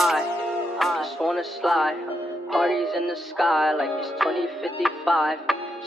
I, I just wanna slide. Parties in the sky like it's 2055.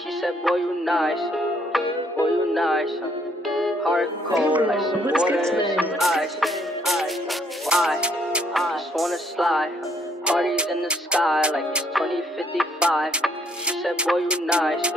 She said, Boy, you nice. Boy, you nice. Heart cold like some Let's water and some ice. I, I just wanna slide. Parties in the sky like it's 2055. She said, Boy, you nice.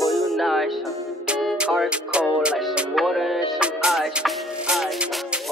Boy, you nice. Heart cold like some water and some ice.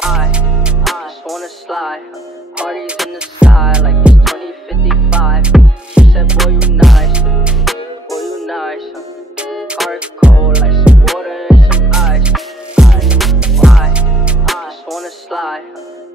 I, I just wanna slide. Parties in the sky like it's 2055. She said, Boy, you nice. Boy, you nice. Heart cold like some water and some ice. I, I just wanna slide.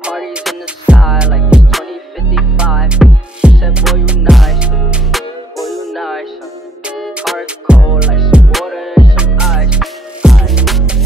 Parties in the sky like it's 2055. She said, Boy, you nice. Boy, you nice. Heart cold like some water and some ice.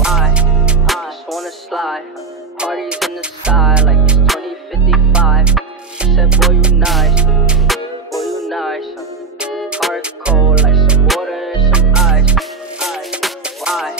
I, I just wanna slide. Parties in the sky said, Boy, you nice. Boy, you nice. Heart cold like some water and some ice. I,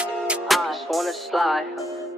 I just wanna slide.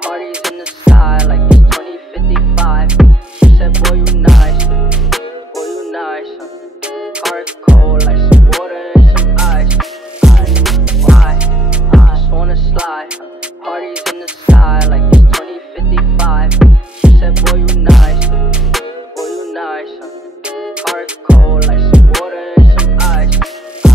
Parties in the sky like it's 2055. She said, Boy, you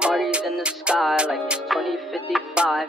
Parties in the sky like it's 2055.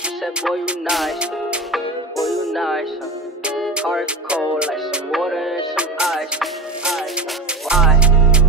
She said, Boy, you nice. Boy, you nice. Heart cold like some water and some ice. I,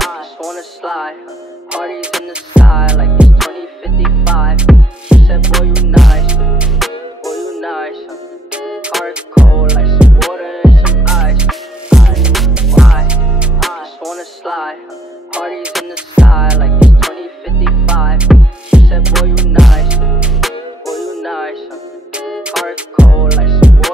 I just wanna slide.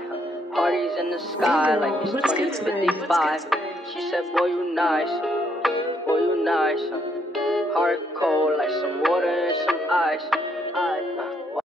Wanna. Parties in the sky like it's Let's get to it. 2055. She said, Boy, you nice. Boy, you nice.